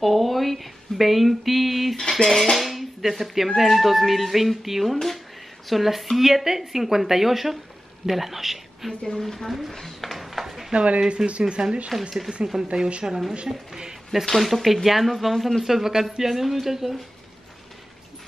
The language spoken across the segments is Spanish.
Hoy, 26 de septiembre del 2021, son las 7.58 de la noche. ¿Me tienen un sándwich? La Valeria diciendo sin sándwich a las 7.58 de la noche. Les cuento que ya nos vamos a nuestras vacaciones, muchachos.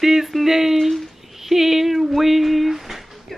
Disney, here we go.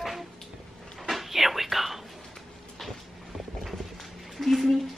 Here we go. Disney.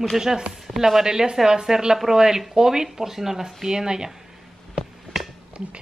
Muchachas, la Varelia se va a hacer la prueba del COVID por si no las piden allá. Ok.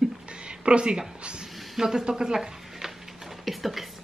Prosigamos. No te toques la cara. Estoques.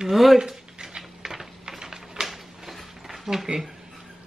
Ay. Ok.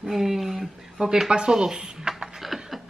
Eh, ok, paso dos.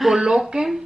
Coloquen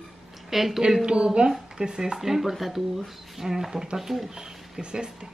El tubo. el tubo, que es este, El portatubos. en el portatubos, que es este.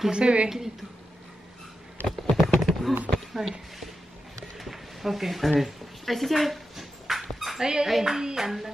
¿Qué No se ve. Quedito. Ay. Ok. A ver, Ahí sí se ve. Ay, ay, ay, anda.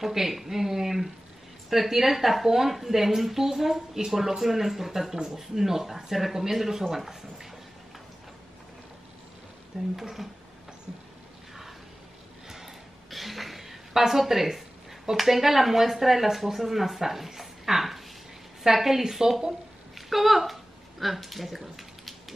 Ok, eh, retira el tapón de un tubo y colóquelo en el portatubos. Nota, se recomienda los aguantes. Ok. ¿Te importa? Sí. Paso 3. Obtenga la muestra de las fosas nasales. A. Saque el hisopo ¿Cómo? Ah, ya sé cómo.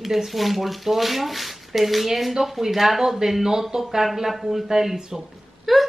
de su envoltorio teniendo cuidado de no tocar la punta del hisopo.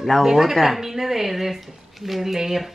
la Deja que otra. termine de, de este, de leer.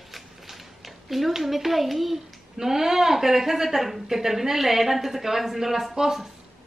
Y luego se mete ahí. No, que dejes de ter- que termine de leer antes de que vayas haciendo las cosas.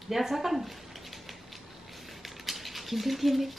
Ya, sácalo. ¿Quién te entiende?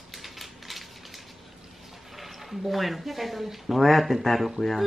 Bueno. Ya cállate. No voy a tentarlo, cuidado.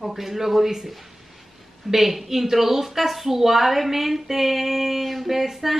Ok, luego dice. B. Introduzca suavemente, besa,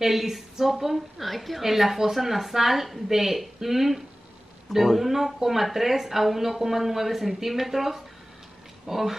el hisopo Ay, en la fosa nasal de de Uy. 1,3 a 1,9 centímetros. o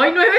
¡Ay, nueve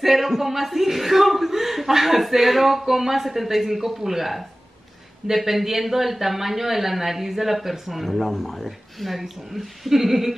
Cero- centímetros! 0,5 a 0,75 pulgadas. Dependiendo del tamaño de la nariz de la persona. La madre. Narizón.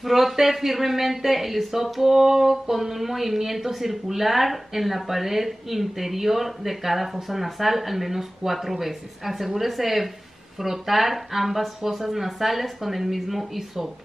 Frote firmemente el hisopo con un movimiento circular en la pared interior de cada fosa nasal al menos cuatro veces. Asegúrese de frotar ambas fosas nasales con el mismo hisopo.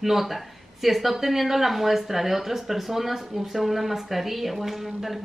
Nota, si está obteniendo la muestra de otras personas, use una mascarilla. Bueno, no, dale.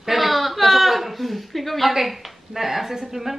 Espérate, Ah, paso ah, cuatro. Tengo miedo. Ok, haz ese primero.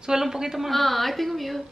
Suele un poquito más. Ay, tengo miedo.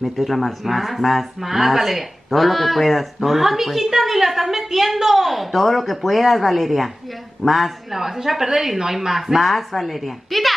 Meterla más, Más, más, más, más, Valeria. Todo lo que puedas, todo no, lo que puedas. mijita, ni la estás metiendo. Todo lo que puedas, Valeria. Ya. Más, La vas a echar a perder y no hay más. ¿eh? más, Valeria. ¡Tita!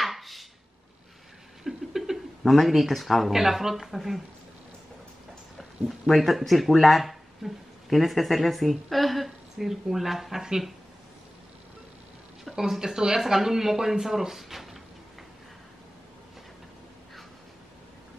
No me grites, cabrón. Que la frotas así. Vuelta circular. Tienes que hacerle así. Circular, así. Como si te estuviera sacando un moco bien sabroso.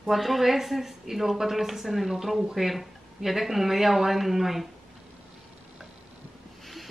Cuatro veces y luego cuatro veces en el otro agujero. Ya de como media hora en uno ahí.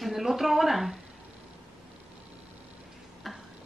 En el otro hora.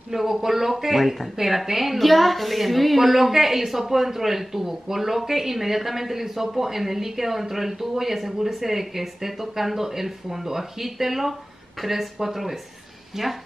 Luego coloque, Vuelta. espérate, no, Ya no estoy leyendo. Coloque el hisopo dentro del tubo. Coloque inmediatamente el hisopo en el líquido dentro del tubo y asegúrese de que esté tocando el fondo. Agítelo tres, cuatro veces. ¿Ya?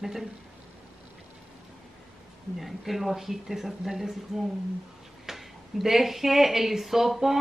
Mételo. Ya, que lo agites, dale así como... Deje el hisopo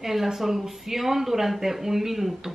en la solución durante un minuto.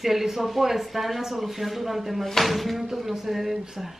Si el hisopo está en la solución durante más de 10 minutos, no se debe usar.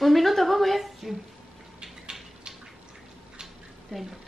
Un minuto, vamos ya. Sí.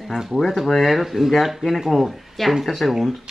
Apúrate, pues ya, ya tiene como Ya. 30 segundos.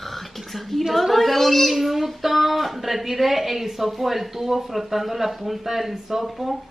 Ay, qué exagerado. Después de un minuto, retire el hisopo del tubo frotando la punta del hisopo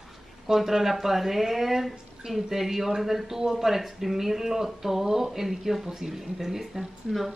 contra la pared interior del tubo para exprimirlo todo el líquido posible. ¿Entendiste? No.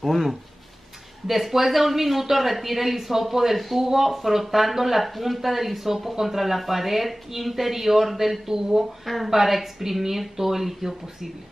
¿Cómo? Después de un minuto, retire el hisopo del tubo frotando la punta del hisopo contra la pared interior del tubo Ah. para exprimir todo el líquido posible.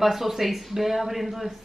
Paso 6. Ve abriendo esto.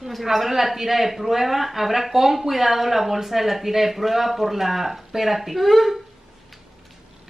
¿Cómo se Abra la tira de prueba, abra con cuidado la bolsa de la tira de prueba por la, espérate,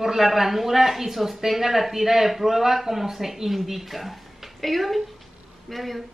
por la ranura y sostenga la tira de prueba como se indica. Ayúdame. Me da miedo.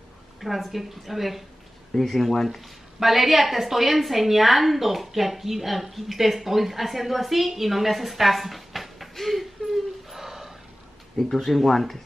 Rasgué aquí. A ver. Y sin guantes. Valeria, te estoy enseñando que aquí, aquí te estoy haciendo así y no me haces caso. Y tú sin guantes.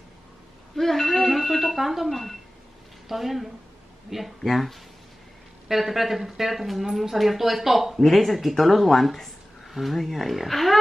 Pues no lo estoy tocando, mamá. Todavía no. Ya. Ya. Espérate, espérate, espérate, pues no hemos abierto esto. Mira, y se quitó los guantes. Ay, ay, ay. No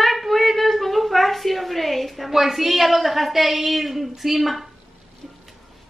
hombre. Está Pues sí, ya los dejaste ahí encima.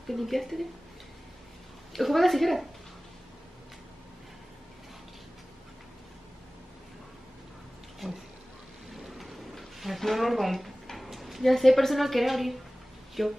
¿Te limpiaste? Ocupa las tijeras. Pues no lo rompo. Ya sé, pero eso no lo quería abrir. Yo.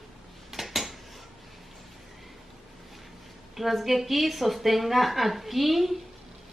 Rasgue aquí, sostenga aquí,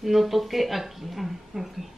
no toque aquí. Ah, ok.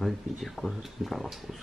Ay, pinches cosas tan trabajosas.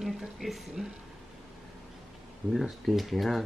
Neta que sí. Mira las tijeras.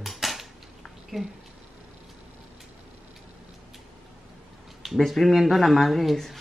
¿Qué? Ve exprimiendo la madre esa.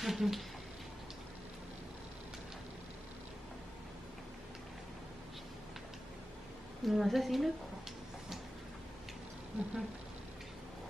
Nomás así, ¿no? Ajá.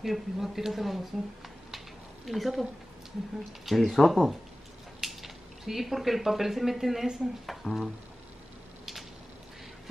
Mira, pues no tiras a la basura. El hisopo. Ajá. El hisopo. Sí, porque el papel se mete en eso. Ah,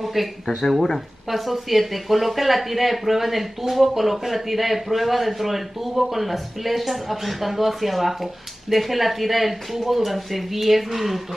Ok, ¿Estás segura? Paso 7. Coloque la tira de prueba en el tubo. Coloque la tira de prueba dentro del tubo con las flechas apuntando hacia abajo. Deje la tira del tubo durante 10 minutos.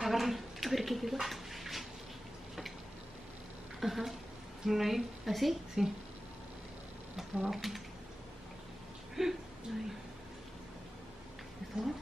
Agárrala. A ver, ¿qué quedó? Ajá. ¿Una ahí? ¿Así? Sí. Hasta abajo. Ay. Hasta abajo.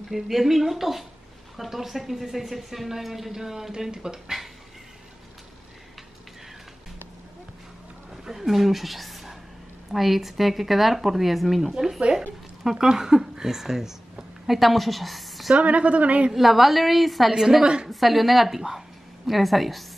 Ok, 10 minutos. 14, 15, 16, 17, 19, 20, 21, 23, 24. Miren muchachas. Ahí se tiene que quedar por 10 minutos. ¿Ya lo fue? Acá. Esa es. Ahí está muchachas. Solo una foto con ella. La Valerie salió, ne- salió negativa. Gracias a Dios.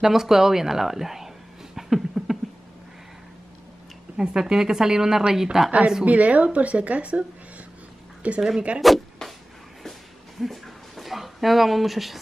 La hemos cuidado bien a la Valerie. Esta tiene que salir una rayita A ver, azul. video por si acaso. Que salga mi cara. Ya nos vamos, muchachos.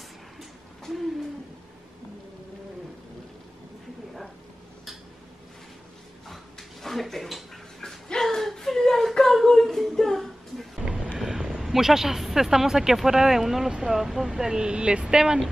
Muchachas, estamos aquí afuera de uno de los trabajos del Esteban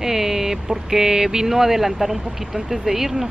eh, porque vino a adelantar un poquito antes de irnos.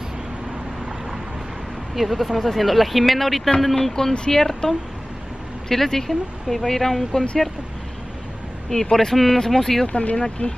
Y es lo que estamos haciendo. La Jimena ahorita anda en un concierto. Sí les dije, ¿no? Que iba a ir a un concierto. Y por eso no nos hemos ido también aquí.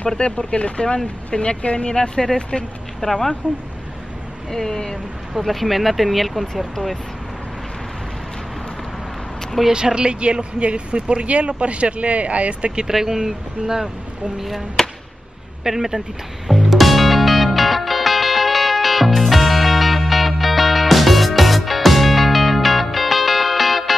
Aparte de porque el Esteban tenía que venir a hacer este trabajo. eh, pues la Jimena tenía el concierto ese. Voy a echarle hielo. Llegué, fui por hielo para echarle a este. Aquí traigo un- una comida. Espérenme tantito.